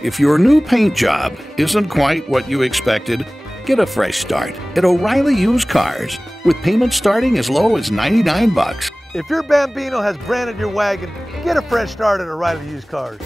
If your new paint job isn't quite what you expected, get a fresh start at O'Rielly Used Cars with payments starting as low as 99 bucks. If your Bambino has branded your wagon, get a fresh start at O'Rielly Used Cars.